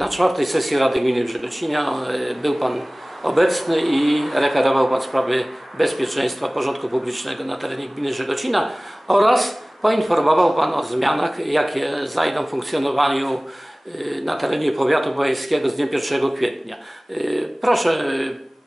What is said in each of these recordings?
Na czwartej sesji Rady Gminy Brzegocinia e, był Pan obecny i referował Pan sprawy bezpieczeństwa porządku publicznego na terenie gminy Żegocina oraz poinformował Pan o zmianach, jakie zajdą w funkcjonowaniu e, na terenie powiatu bojańskiego z dniem 1 kwietnia. E, Proszę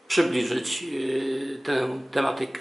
przybliżyć tę tematykę.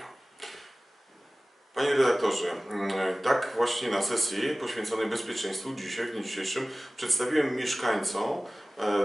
Panie redaktorze, mm, tak właśnie na sesji poświęconej bezpieczeństwu dzisiaj, w dniu dzisiejszym, przedstawiłem mieszkańcom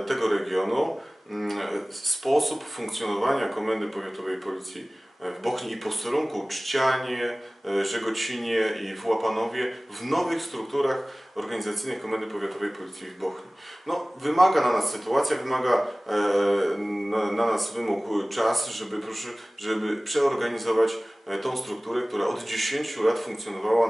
tego regionu mm, sposób funkcjonowania Komendy Powiatowej Policji e, w Bochni i posterunku Czcianie, e, Żegocinie i w Łapanowie w nowych strukturach organizacyjnych Komendy Powiatowej Policji w Bochni. No, wymaga na nas sytuacja, wymaga e, na, na nas wymóg czas, żeby, proszę, żeby przeorganizować e, tą strukturę, która od 10 lat funkcjonowała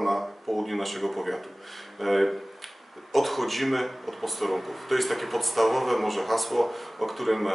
na południu naszego powiatu. E, Odchodzimy od posterunków. To jest takie podstawowe może hasło, o którym e,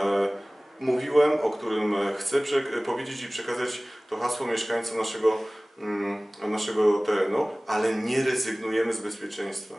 mówiłem, o którym e, chcę prze- powiedzieć i przekazać to hasło mieszkańcom naszego, mm, naszego terenu, ale nie rezygnujemy z bezpieczeństwa.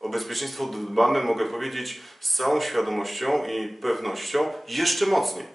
O bezpieczeństwo dbamy, mogę powiedzieć, z całą świadomością i pewnością jeszcze mocniej.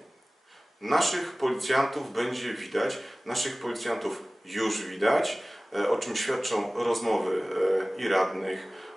Naszych policjantów będzie widać, naszych policjantów już widać, e, o czym świadczą rozmowy e, i radnych, e,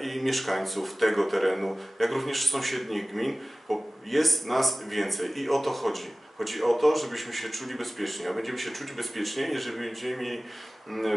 i mieszkańców tego terenu, jak również sąsiednich gmin, bo jest nas więcej i o to chodzi. Chodzi o to, żebyśmy się czuli bezpiecznie, a będziemy się czuć bezpiecznie, jeżeli będziemy mieli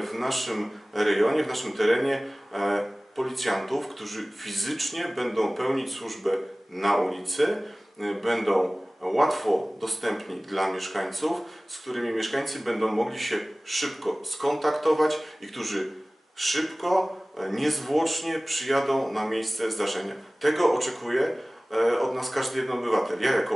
w naszym rejonie, w naszym terenie e, policjantów, którzy fizycznie będą pełnić służbę na ulicy, e, będą łatwo dostępni dla mieszkańców, z którymi mieszkańcy będą mogli się szybko skontaktować i którzy szybko, e, niezwłocznie przyjadą na miejsce zdarzenia. Tego oczekuje e, od nas każdy jeden obywatel. Ja jako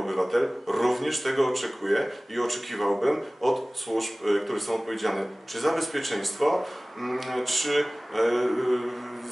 obywatel również tego oczekuję i oczekiwałbym od służb, e, które są odpowiedzialne czy za bezpieczeństwo, mm, czy e,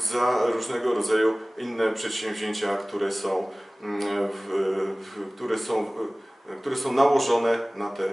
za różnego rodzaju inne przedsięwzięcia, które są, mm, w, które są, które są nałożone na te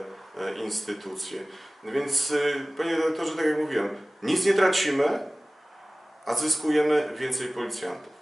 instytucje. Więc panie redaktorze, tak jak mówiłem, nic nie tracimy, a zyskujemy więcej policjantów.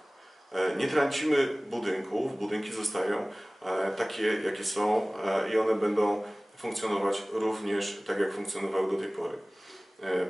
E, Nie tracimy budynków, budynki zostają e, takie, jakie są e, i one będą funkcjonować również tak, jak funkcjonowały do tej pory.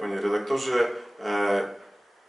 Panie redaktorze,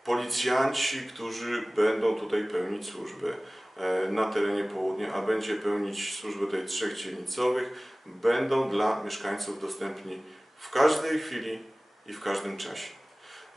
policjanci, którzy będą tutaj pełnić służby e, na terenie południa, a będzie pełnić służby tej trzech dzielnicowych, będą dla mieszkańców dostępni w każdej chwili i w każdym czasie.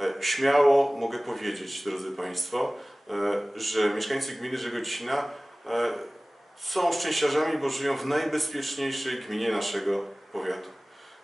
E, Śmiało mogę powiedzieć, drodzy Państwo, e, że mieszkańcy gminy Żegocina e, są szczęściarzami, bo żyją w najbezpieczniejszej gminie naszego powiatu.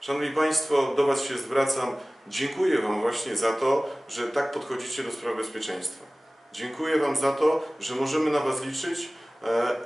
Szanowni Państwo, do Was się zwracam. Dziękuję Wam właśnie za to, że tak podchodzicie do spraw bezpieczeństwa. Dziękuję Wam za to, że możemy na Was liczyć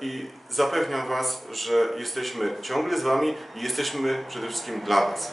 i zapewniam Was, że jesteśmy ciągle z Wami i jesteśmy przede wszystkim dla Was.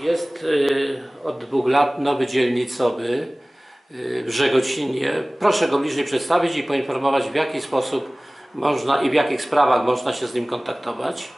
Jest y, od dwóch lat nowy dzielnicowy y, w Żegocinie. Proszę go bliżej przedstawić i poinformować, w jaki sposób można i w jakich sprawach można się z nim kontaktować.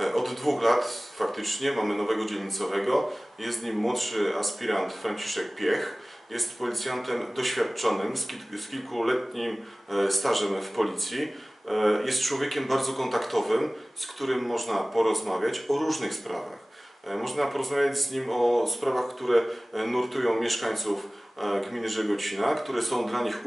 E, Od dwóch lat faktycznie mamy nowego dzielnicowego. Jest nim młodszy aspirant Franciszek Piech. Jest policjantem doświadczonym, z, kil- z kilkuletnim e, stażem w policji. E, Jest człowiekiem bardzo kontaktowym, z którym można porozmawiać o różnych sprawach. E, Można porozmawiać z nim o sprawach, które e, nurtują mieszkańców gminy Żegocina, które są dla nich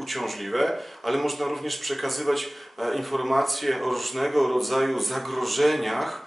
uciążliwe, ale można również przekazywać informacje o różnego rodzaju zagrożeniach,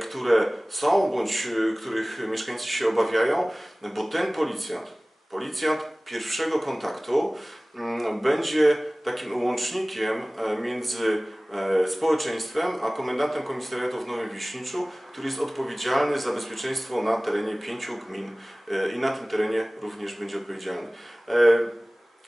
które są bądź których mieszkańcy się obawiają, bo ten policjant, policjant pierwszego kontaktu mm, będzie takim łącznikiem e, między e, społeczeństwem a komendantem komisariatu w Nowym Wiśniczu, który jest odpowiedzialny za bezpieczeństwo na terenie pięciu gmin e, i na tym terenie również będzie odpowiedzialny.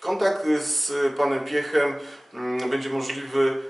Kontakt z panem Piechem mm, będzie możliwy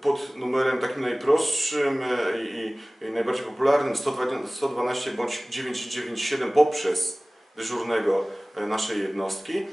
pod numerem takim najprostszym i, najbardziej popularnym 120 112 bądź 997 poprzez dyżurnego naszej jednostki,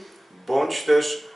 bądź też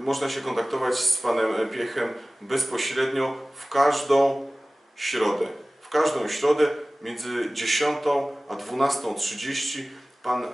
można się kontaktować z panem Piechem bezpośrednio w każdą środę. W każdą środę między 10 a 12.30 pan e,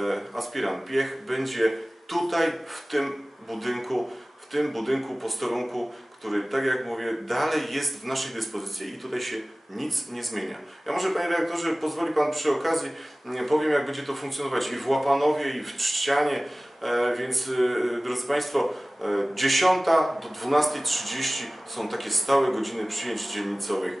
aspirant Piech będzie tutaj w tym budynku, w tym budynku posterunku, który, tak jak mówię, dalej jest w naszej dyspozycji i tutaj się nic nie zmienia. Ja może, panie redaktorze, pozwoli pan przy okazji, mm, powiem jak będzie to funkcjonować i w Łapanowie, i w Trzcianie, e, więc e, drodzy Państwo, e, 10 do 12.30 są takie stałe godziny przyjęć dzielnicowych.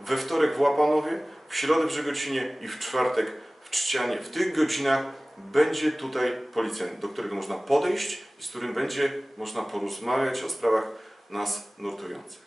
We wtorek w Łapanowie, w środę w Żegocinie i w czwartek w Trzcianie. W tych godzinach będzie tutaj policjant, do którego można podejść i z którym będzie można porozmawiać o sprawach nas nurtujących.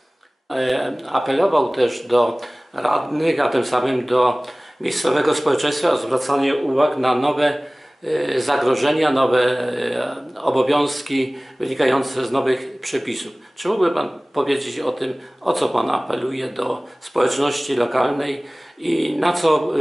E, Apelował też do radnych, a tym samym do miejscowego społeczeństwa o zwracanie uwag na nowe e, zagrożenia, nowe e, obowiązki wynikające z nowych przepisów. Czy mógłby Pan powiedzieć o tym, o co Pan apeluje do społeczności lokalnej i na co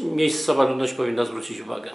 miejscowa ludność powinna zwrócić uwagę?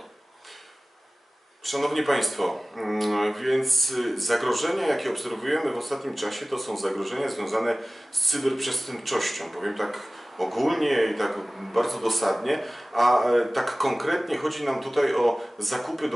Szanowni Państwo, mm, więc y, zagrożenia, jakie obserwujemy w ostatnim czasie, to są zagrożenia związane z cyberprzestępczością. Powiem tak ogólnie i tak bardzo dosadnie, a e, tak konkretnie chodzi nam tutaj o zakupy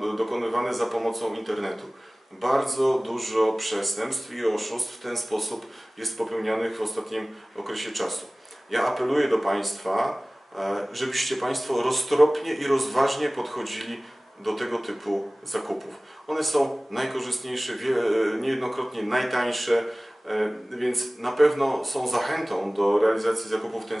dokonywane za pomocą internetu. Bardzo dużo przestępstw i oszustw w ten sposób jest popełnianych w ostatnim okresie czasu. Ja apeluję do Państwa, e, żebyście Państwo roztropnie i rozważnie podchodzili do tego typu zakupów. One są najkorzystniejsze, wie- niejednokrotnie najtańsze, e, więc na pewno są zachętą do realizacji zakupów w ten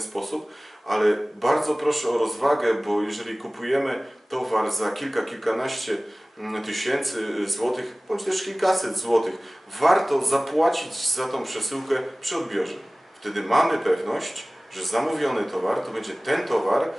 sposób, ale bardzo proszę o rozwagę, bo jeżeli kupujemy towar za kilka, kilkanaście mm, tysięcy złotych, bądź też kilkaset złotych, warto zapłacić za tą przesyłkę przy odbiorze. Wtedy mamy pewność, że zamówiony towar to będzie ten towar, e,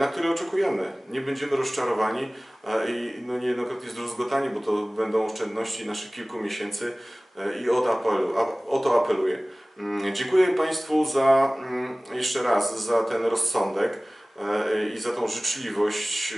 na który oczekujemy. Nie będziemy rozczarowani e, i no niejednokrotnie zdruzgotani, bo to będą oszczędności naszych kilku miesięcy e, i o to, apelu, o to apeluję. Mm, Dziękuję Państwu za mm, jeszcze raz za ten rozsądek e, i za tą życzliwość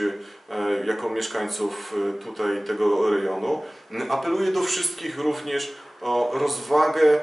e, jako mieszkańców e, tutaj tego rejonu. Mm, Apeluję do wszystkich również o rozwagę,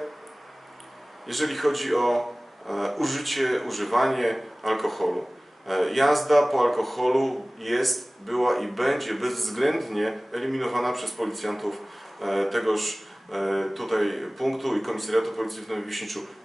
jeżeli chodzi o e, użycie, używanie alkoholu. E, Jazda po alkoholu jest, była i będzie bezwzględnie eliminowana przez policjantów e, tegoż e, tutaj punktu i komisariatu policji w Nowym.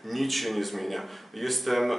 Nic się nie zmienia. Jestem,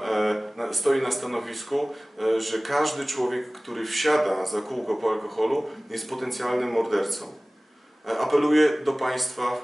stoję na stanowisku, że każdy człowiek, który wsiada za kółko po alkoholu jest potencjalnym mordercą. Apeluję do Państwa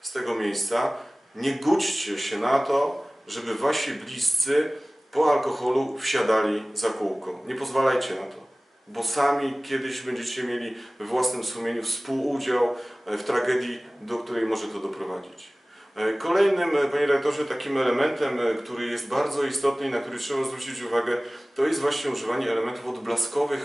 z tego miejsca, nie gódźcie się na to, żeby Wasi bliscy po alkoholu wsiadali za kółko. Nie pozwalajcie na to, bo sami kiedyś będziecie mieli we własnym sumieniu współudział e, w tragedii, do której może to doprowadzić. E, Kolejnym, e, panie redaktorze, takim elementem, który jest bardzo istotny i na który trzeba zwrócić uwagę, to jest właśnie używanie elementów odblaskowych,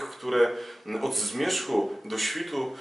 które od zmierzchu do świtu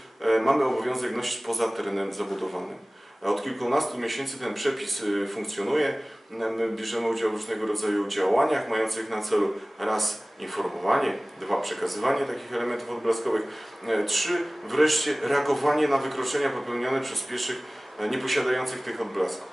mamy obowiązek nosić poza terenem zabudowanym. Od kilkunastu miesięcy ten przepis y, funkcjonuje. My bierzemy udział w różnego rodzaju działaniach mających na celu raz informowanie, dwa przekazywanie takich elementów odblaskowych, e, trzy wreszcie reagowanie na wykroczenia popełnione przez pieszych e, nieposiadających tych odblasków.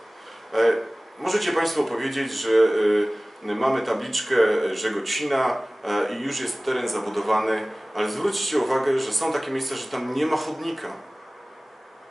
E, Możecie Państwo powiedzieć, że mamy tabliczkę Żegocina i już jest teren zabudowany, ale zwróćcie uwagę, że są takie miejsca, że tam nie ma chodnika.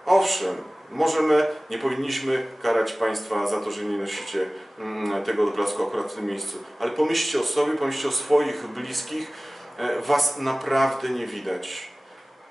Owszem, możemy, nie powinniśmy karać Państwa za to, że nie nosicie mm, tego odblasku akurat w tym miejscu, ale pomyślcie o sobie, pomyślcie o swoich bliskich. E, Was naprawdę nie widać.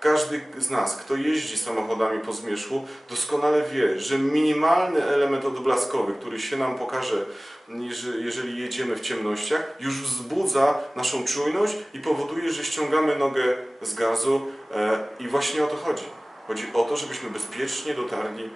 Każdy z nas, kto jeździ samochodami po zmierzchu, doskonale wie, że minimalny element odblaskowy, który się nam pokaże, jeże- jeżeli jedziemy w ciemnościach, już wzbudza naszą czujność i powoduje, że ściągamy nogę z gazu e, i właśnie o to chodzi. Chodzi o to, żebyśmy bezpiecznie dotarli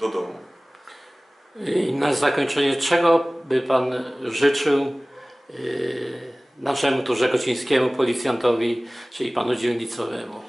do domu. I na zakończenie, czego by Pan życzył yy, naszemu tu żegocińskiemu policjantowi, czyli Panu dzielnicowemu?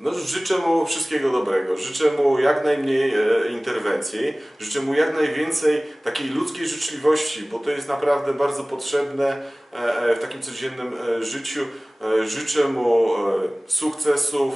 No, życzę mu wszystkiego dobrego. Życzę mu jak najmniej e, interwencji. Życzę mu jak najwięcej takiej ludzkiej życzliwości, bo to jest naprawdę bardzo potrzebne e, e, w takim codziennym e, życiu. E, życzę mu e, sukcesów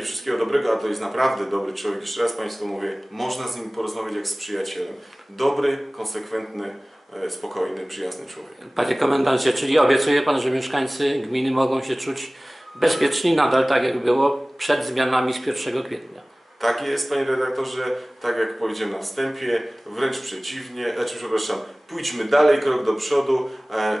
i wszystkiego dobrego, a to jest naprawdę dobry człowiek. Jeszcze raz Państwu mówię, można z nim porozmawiać jak z przyjacielem. Dobry, konsekwentny, e, spokojny, przyjazny człowiek. Panie komendancie, czyli obiecuje Pan, że mieszkańcy gminy mogą się czuć bezpieczni nadal tak jak było przed zmianami z 1 kwietnia? Tak jest, panie redaktorze, tak jak powiedziałem na wstępie, wręcz przeciwnie, znaczy przepraszam, pójdźmy dalej, krok do przodu, e,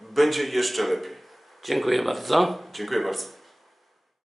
będzie jeszcze lepiej. Dziękuję bardzo. Dziękuję bardzo.